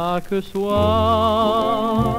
Chaque soir,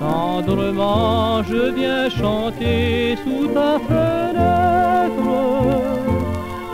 tendrement je viens chanter sous ta fenêtre.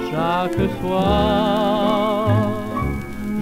Chaque soir,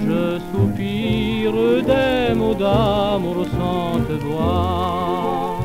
je soupire des mots d'amour sans te voir.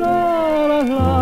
La la la,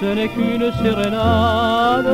ce n'est qu'une sérénade.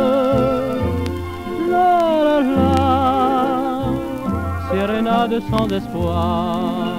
La la la, sérénade sans espoir.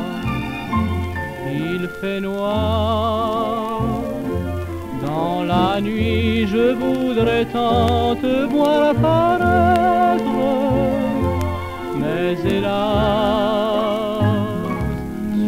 Il fait noir. Dans la nuit, je voudrais tant te voir apparaître. Mais hélas,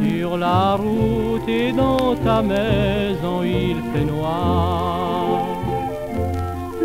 sur la route et dans ta maison, il fait noir.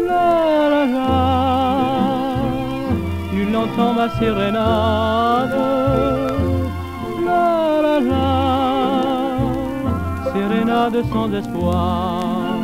La la la, nul n'entend ma sérénade. Sérénade sans espoir.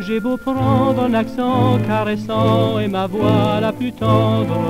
J'ai beau prendre un accent caressant et ma voix la plus tendre.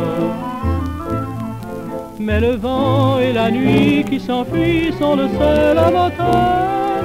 Mais le vent et la nuit qui s'enfuient sont le seul à m'entendre.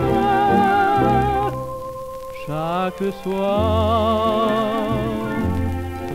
Chaque soir,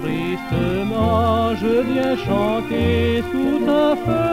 tristement, je viens chanter sous ta fenêtre.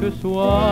Chaque soir,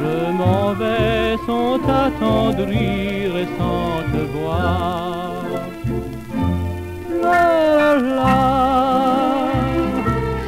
je m'en vais sans t'attendrir et sans te voir. La,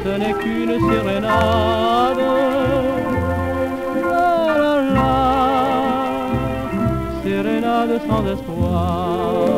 ce n'est qu'une sérénade. La, sérénade sans espoir.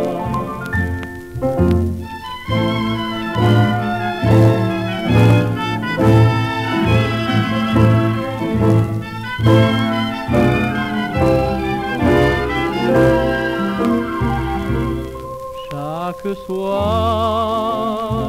Chaque soir,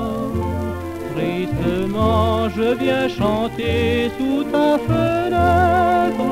tristement, je viens chanter sous ta fenêtre.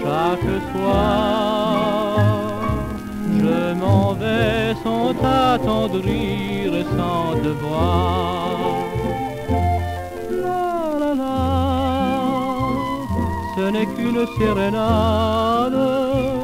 Chaque soir, je m'en vais sans t'attendrir et sans te voir. La la la, ce n'est qu'une sérénade.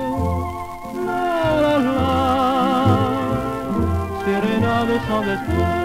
Sans espoir.